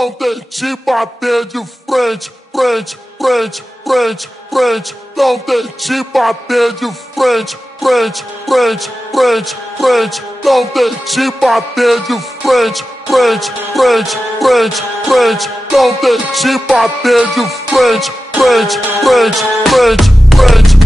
não tente bater de frente, frente, frente, frente, frente. Não tente bater de frente, frente, frente, frente, frente. Não tente bater de frente, frente, frente, frente, frente. Não tente bater de frente, frente, frente, frente, frente.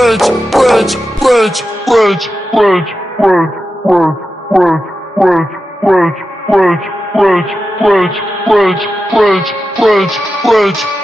Frente, frente, frente, frente, frente, frente,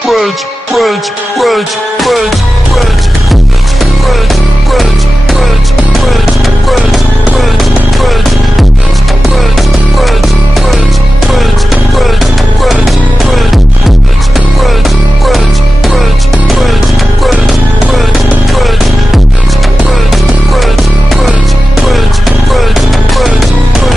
frente, frente, frente,